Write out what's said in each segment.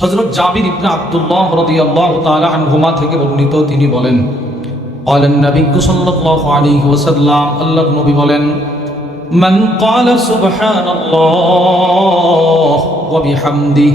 হজরত জাবির ইবনে আব্দুল্লাহ রাদিয়াল্লাহু তাআলা আনহুমা থেকে বর্ণিত তিনি বলেন قال النبي صلى الله عليه وسلم আল্লাহ নবী বলেন من قال سبحان الله وبحمده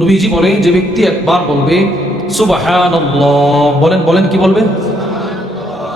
নবীজি বলেন যে ব্যক্তি একবার বলবে সুবহানাল্লাহ বলেন বলেন কি বলবে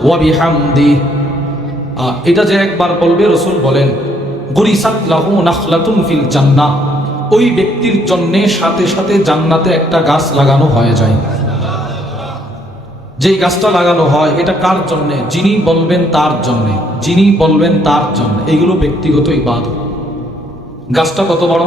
ওয়াবিহামদি এটা যে একবার বলবে রসুল বলেন গরিসাত লাহু নাখলাতুন ফিল জান্নাহ ওই ব্যক্তির জন্যে সাথে সাথে জান্নাতে একটা গাছ লাগানো হয়ে যায় যেই গাছটা লাগানো হয় এটা কার জন্য যিনি বলবেন তার জন্য যিনি বলবেন তার জন্য এগুলো ব্যক্তিগত ইবাদত গাছটা কত বড়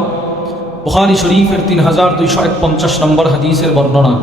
বুখারী শরীফের তিন হাজার দুইশো একপঞ্চাশ নম্বর হাদিসের বর্ণনা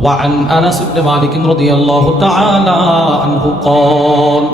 وعن أنس بن مالك رضي الله تعالى عنه قال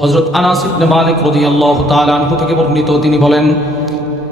হযরত আনাস ইবনে মালিক রাদিয়াল্লাহু তাআলা আনহু থেকে বর্ণিত তিনি বলেন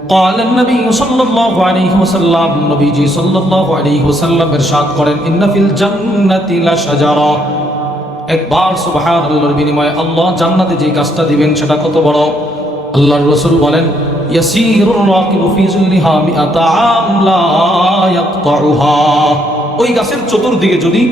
قال النبي صلى الله عليه وسلم নবীজি সাল্লাল্লাহু আলাইহি ওয়াসাল্লাম ইরশাদ করেন ইন্ন ফিল জান্নাতি লাশাজারা একবার সুবহানাল্লাহর বিনিময়ে আল্লাহ জান্নাতে যে গাছটা দিবেন সেটা কত বড় আল্লাহর রাসূল বলেন ইয়াসিরুর রাকিবু ফি জিল্লিহা মিআতা আম লা ইয়াকতাউহা ওই গাছের চতুর্দিকে যদি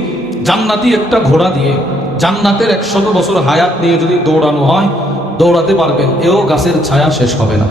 জান্নাতি একটা ঘোড়া দিয়ে জান্নাতের একশত বছর হায়াত নিয়ে যদি দৌড়ানো হয় দৌড়াতে পারবেন এও গাছের ছায়া শেষ হবে না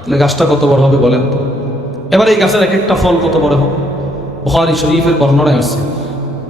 তাহলে গাছটা কত বড় হবে বলেন তো এবার এই গাছের এক একটা ফল কত বড় হবে বুখারী শরীফের বর্ণনায় আছে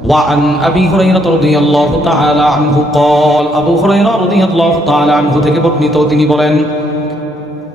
وعن أبي هريرة رضي الله تعالى عنه قال أبو هريرة رضي الله تعالى عنه থেকে বর্ণিত তিনি বলেন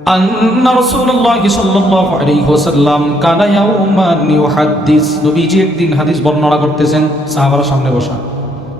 أن رسول الله صلى الله عليه وسلم كان يوما يحدث নবীজি একদিন হাদিস বর্ণনা করতেছেন সাহাবারা সামনে বসা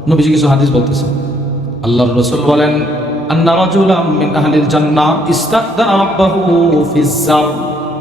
নবীজি কিছু হাদিস বলতেছেন আল্লাহর রাসূল বলেন আন্না রাজুলাম মিন আহলিল জান্নাহ ইস্তাদানা রাব্বাহু ফিজ জার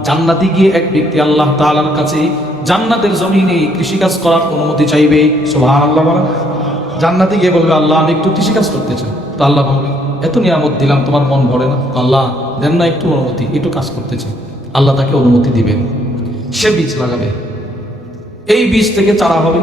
জান্নাতে গিয়ে এক ব্যক্তি আল্লাহ তাআলার কাছে জান্নাতের জমিনে কৃষিকাজ করার অনুমতি চাইবে। সুবহানাল্লাহ বলেন। জান্নাতে গিয়ে বলবে, আল্লাহ, আমি একটু কৃষিকাজ করতে চাই। তো আল্লাহ বলবে, এত নিয়ামত দিলাম, তোমার মন ভরে না? আল্লাহ দেন না একটু অনুমতি, একটু কাজ করতে চাই। আল্লাহ তাকে অনুমতি দিবেন। সে বীজ লাগাবে। এই বীজ থেকে চারা হবে।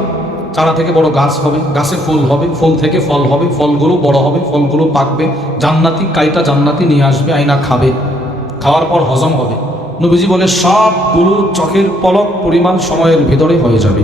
চারা থেকে বড় গাছ হবে, গাছে ফুল হবে, ফুল থেকে ফল হবে, ফলগুলো বড় হবে, ফলগুলো পাকবে, জান্নাতি কাইটা জান্নাতি নিয়ে আসবে আইনা খাবে, খাওয়ার পর হজম হবে। নবীজি বলে সবগুলো চোখের পলক পরিমাণ সময়ের ভিতরে হয়ে যাবে।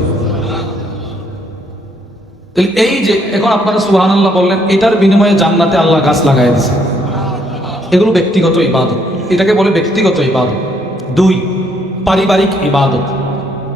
এই যে, এখন আপনারা সুবাহান আল্লাহ বললেন, এটার বিনিময়ে জান্নাতে আল্লাহ গাছ লাগাই দিছে। এগুলো ব্যক্তিগত ইবাদত। এটাকে বলে ব্যক্তিগত ইবাদত। দুই, পারিবারিক ইবাদত।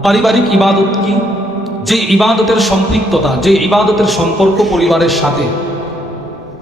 পারিবারিক ইবাদত কি? যে ইবাদতের সম্পৃক্ততা, যে ইবাদতের সম্পর্ক পরিবারের সাথে,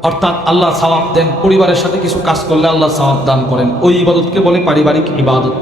অর্থাৎ আল্লাহ সওয়াব দেন, পরিবারের সাথে কিছু কাজ করলে আল্লাহ সওয়াব দান করেন। ওই ইবাদতকে বলে পারিবারিক ইবাদত।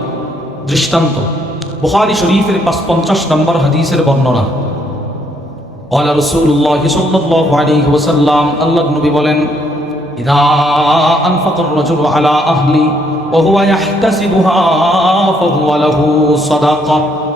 দৃষ্টান্ত। বুখারি শরীফের পাঁচ পঞ্চাশ নম্বর হাদিসের বর্ণনা। আল্লাহ রসুল্লাহ সাল্লাল্লাহু আলাইহি ওয়াসাল্লাম, আল্লাহ নবী বলেন, ইদা আনফাকার রাজুল আলা আহলি ওয়া হুয়া ইয়াহতাসিবুহা, ফাহুয়া লাহু সাদাকা।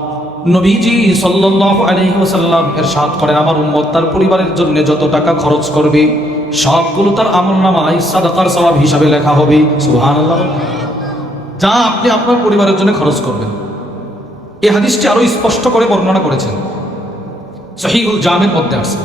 নবীজি সাল্লাল্লাহু আলাইহি ওয়াসাল্লাম ইরশাদ করেন আমার উম্মত তার পরিবারের জন্য যত টাকা খরচ করবে সবগুলো তার আমলনামায় সাদাকার সওয়াব হিসাবে লেখা হবে সুবহানাল্লাহ যা আপনি আপনার পরিবারের জন্য খরচ করবেন এই হাদিসটি আরো স্পষ্ট করে বর্ণনা করেছেন সহিহুল জামের মধ্যে আছে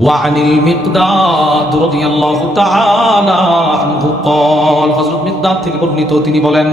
وعن المقداد رضي الله تعالى عنه قال حضرت مقداد থেকে বর্ণিত তিনি বলেন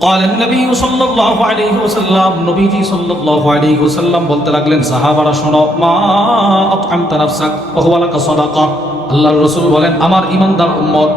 قال النبي صلى الله عليه وسلم নবীজি সাল্লাল্লাহু আলাইহি ওয়াসাল্লাম বলতে লাগলেন সাহাবারা শোনো মা আতআমতা নাফসাক ফাহুয়া লাকা সাদাকা আল্লাহর রাসূল বলেন আমার ঈমানদার উম্মত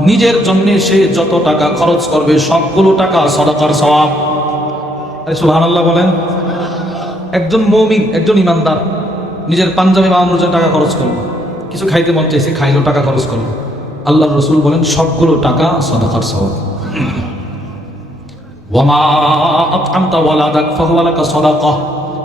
নিজের জন্য সে যত টাকা খরচ করবে সবগুলো টাকা সদাকার সওয়াব আরে সুবহানাল্লাহ বলেন একজন মৌমিন একজন ইমানদার নিজের পাঞ্জাবি বা অনুযায়ী টাকা খরচ করলো কিছু খাইতে মন চাইছে খাইলো টাকা খরচ করলো আল্লাহ রসুল বলেন সবগুলো টাকা সদাকার সওয়াব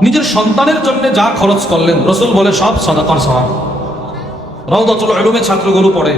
নিজের সন্তানের জন্য যা খরচ করলেন, রসুল বলে সব সদাকার সওয়াব। রওদাতুল উলুমে ছাত্রগুলো পড়ে,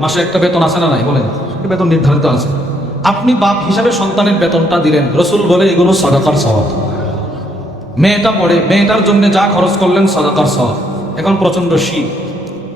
মাসে একটা বেতন আছে না নাই, বলেন? বেতন নির্ধারিত আছে। আপনি বাপ হিসাবে সন্তানের বেতনটা দিলেন, রসুল বলে এগুলো সদাকার সওয়াব। মেয়েটা পড়ে, মেয়েটার জন্য যা খরচ করলেন, সদাকার সব এখন প্রচণ্ড শীত।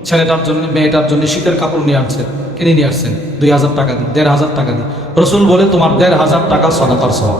ছেলেটার জন্য, মেয়েটার জন্য শীতের কাপড় নিয়ে আসছেন কিনে নিয়ে আসছেন, দুই হাজার টাকা দিই দেড় হাজার টাকা দিই রসুল বলে, তোমার দেড় হাজার টাকা সদাকার সব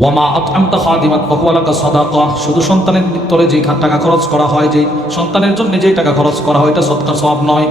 ওয়ামা আতআমতা খাদিমাত ফাহুয়ালাকা সাদাকা। শুধু সন্তানের তরে যেই টাকা খরচ করা হয় যে সন্তানের জন্য যেই টাকা খরচ করা হয়, এটা সদকার সওয়াব নয়।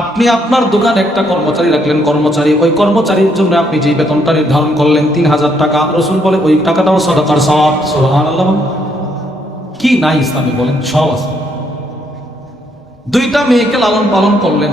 আপনি আপনার দোকান একটা কর্মচারী রাখলেন, কর্মচারী, ওই কর্মচারীর জন্য আপনি যে বেতনটা নির্ধারণ করলেন, তিন হাজার টাকা। রসুল বলে, ওই টাকাটাও সদাকার সব সুবহানাল্লাহ কি নাই ইসলামে বলেন? সব আছে। দুইটা মেয়েকে লালন পালন করলেন।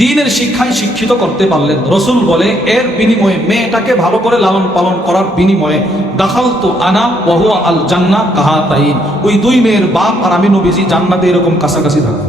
দিনের শিক্ষায় শিক্ষিত করতে পারলেন। রসুল বলে, এর বিনিময়ে মেয়েটাকে ভালো করে লালন পালন করার বিনিময়ে দাখাল তো আনা ওহুয়া আল জান্না কাহা তাই ওই দুই মেয়ের বাপ আর আমি নবীজি জান্নাতে এরকম কাছাকাছি থাকব।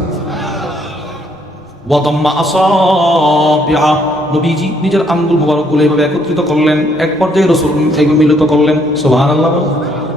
ওয়াদাম্মা নবীজি নিজের আঙ্গুল মোবারকগুলো এভাবে একত্রিত করলেন। এক পর্যায়ে রসুল মিলিত করলেন। সুবহানাল্লাহ আল্লাহ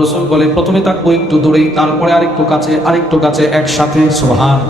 রসুল বলে, প্রথমে তাকবো একটু দূরে তারপরে আরেকটু কাছে আরেকটু কাছে, একসাথে, সুবহান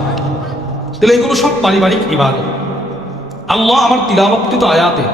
তাহলে এগুলো সব পারিবারিক ইবাদত। আল্লাহ আমার তিলাবৎকৃত আয়াতে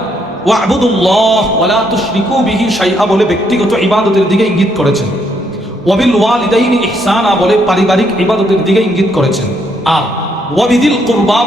বলে ব্যক্তিগত ইবাদতের দিকে ইঙ্গিত করেছেন। ওয়াবিল বলে পারিবারিক ইবাদতের দিকে ইঙ্গিত করেছেন। ওয়াবিদিল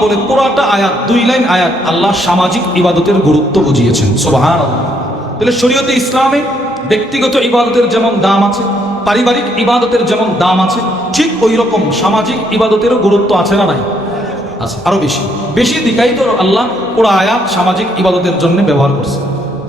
বলে আয়াত, দুই লাইন আয়াত আল্লাহ সামাজিক ইবাদতের গুরুত্ব বুঝিয়েছেন শরীয়তে ইসলামে ব্যক্তিগত ইবাদতের যেমন দাম আছে, পারিবারিক ইবাদতের যেমন দাম আছে, ঠিক ওই রকম সামাজিক ইবাদতেরও গুরুত্ব আছে না নাই? আছে, আরও বেশি। বেশি দিকাই তো আল্লাহ ওরা আয়াত সামাজিক ইবাদতের জন্য ব্যবহার করছে।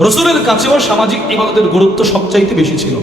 রসুলের কাছেও সামাজিক ইবাদতের গুরুত্ব সবচাইতে বেশি ছিল।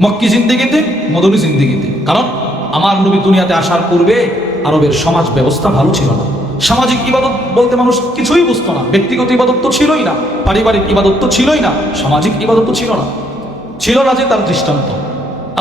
মক্কি জিন্দিগিতে, মদনী জিন্দিগিতে। কারণ আমার নবী দুনিয়াতে আসার পূর্বে আরবের সমাজ ব্যবস্থা ভালো ছিল না। সামাজিক ইবাদত বলতে মানুষ কিছুই বুঝতো না। ব্যক্তিগত ইবাদত তো ছিলই না, পারিবারিক ইবাদত তো ছিলই না, সামাজিক ইবাদত তো ছিল না। ছিল না যে তার দৃষ্টান্ত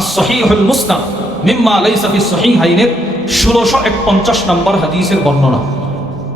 আর-সহিহুল মুসনাদ মিম্মা লাইসা ফি সহিহাইনের 1651 নম্বর হাদিসের বর্ণনা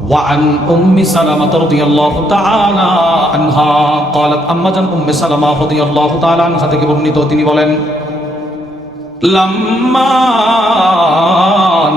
وعن أم سلمة رضي الله تعالى عنها قالت أما جن أم سلمة رضي الله تعالى عنها থেকে বর্ণিত তিনি বলেন লাম্মা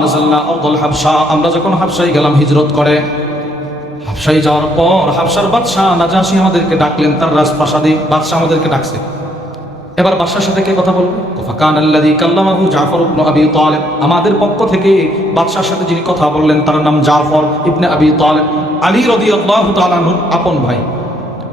নাযালনা আরদুল হাবশা আমরা যখন হাবশায় গেলাম হিজরত করে হাবশায় যাওয়ার পর হাবশার বাদশাহ নাজাসি আমাদেরকে ডাকলেন তার রাজপ্রাসাদে বাদশাহ আমাদেরকে ডাকছে এবার বাদশার সাথে কে কথা বলব? ফাকান আল্লাযী কাল্লামাহু জাফর ইবনে আবি তালিব। আমাদের পক্ষ থেকে বাদশার সাথে যিনি কথা বললেন, তার নাম জাফর ইবনে আবি তালিব। আলী রাদিয়াল্লাহু তাআলা আনহুর আপন ভাই।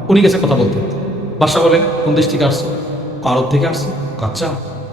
উনি গেছে কথা বলতে। বাদশা বলে, কোন দেশ থেকে আসছো? আরব থেকে আসছে? আচ্ছা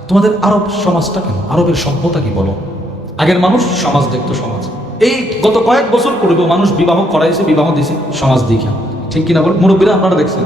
তোমাদের আরব সমাজটা কেন? আরবের সভ্যতা কি বলো? আগের মানুষ সমাজ দেখতো, সমাজ। এই গত কয়েক বছর পূর্বে মানুষ বিবাহ করাইছে, বিবাহ দিছে, সমাজ দেখা। ঠিক কিনা বল? মুরব্বীরা আপনারা দেখছেন।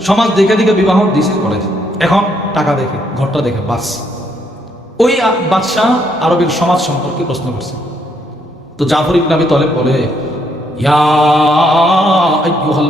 সমাজ দেখে দেখে বিবাহ দিছে করেছে এখন টাকা দেখে, ঘরটা দেখে, বাস। ওই বাদশাহ আরবের সমাজ সম্পর্কে প্রশ্ন করছে। তো জাফর ইবনে আবি তলেব বলে, ইয়া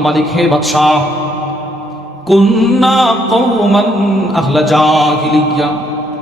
মালিক, হে বাদশাহ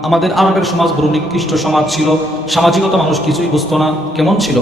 আমাদের আরবের সমাজ বড় নিকৃষ্ট সমাজ ছিল। সামাজিকতা মানুষ কিছুই বুঝতো না, কেমন ছিল?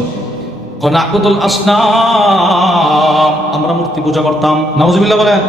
আমরা মূর্তি পূজা করতাম। নাউজুবিল্লাহ বলেন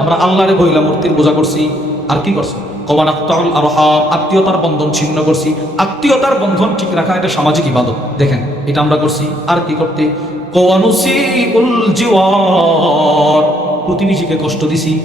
আমরা আল্লাহরে বইলা মূর্তির পূজা করছি। আর কি করছ? করছি কবানাক্তাউল আরহাম, আত্মীয়তার বন্ধন ছিন্ন করছি। আত্মীয়তার বন্ধন ঠিক রাখা এটা সামাজিক ইবাদত। দেখেন, এটা আমরা করছি। আর কি করতে? প্রতিবেশীকে কষ্ট দিছি।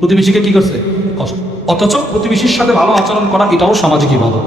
প্রতিবেশীকে কি করছে? কষ্ট। অথচ প্রতিবেশীর সাথে ভালো আচরণ করা এটাও সামাজিক ইবাদত।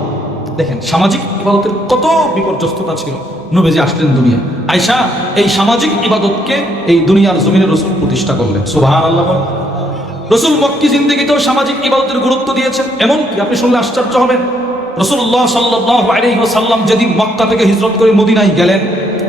দেখেন, সামাজিক ইবাদতের কত বিপর্যস্ততা ছিল। নবীজি আসলেন দুনিয়া আয়সা এই সামাজিক ইবাদতকে এই দুনিয়ার জমিনে রসুল প্রতিষ্ঠা করলেন। সুবাহ আল্লাহ রসুল মক্কি জিন্দিগিতেও সামাজিক ইবাদতের গুরুত্ব দিয়েছেন এমন কি আপনি শুনলে আশ্চর্য হবেন রসুল্লাহ সাল্লাহ আলাইসাল্লাম যেদিন মক্কা থেকে হিজরত করে মদিনায় গেলেন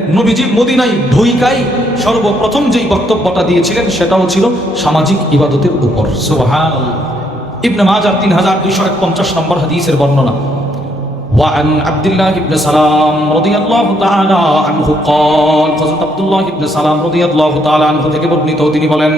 নবীজি মদিনায় ঢুইকাই সর্বপ্রথম যেই বক্তব্যটা দিয়েছিলেন সেটাও ছিল সামাজিক ইবাদতের উপর সুবহান ইবনে মাজার তিন হাজার দুইশো একপঞ্চাশ নম্বর হাদিসের বর্ণনা وعن عبد الله بن سلام رضي الله تعالى عنه قال حضرت عبد الله بن سلام رضي الله تعالى عنه থেকে বর্ণিত তিনি বলেন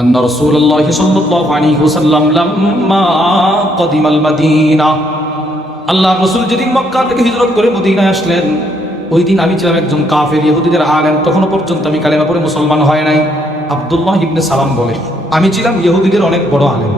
أن رسول الله صلى الله عليه وسلم لما قدم المدينة আল্লাহ রসুল যেদিন মক্কা থেকে হিজরত করে মদিনায় আসলেন ওই দিন আমি ছিলাম একজন কাফের ইহুদিদের আলেম তখনও পর্যন্ত আমি কালেমা পরে মুসলমান হয় নাই আব্দুল্লাহ ইবনে সালাম বলে আমি ছিলাম ইহুদিদের অনেক বড় আলেম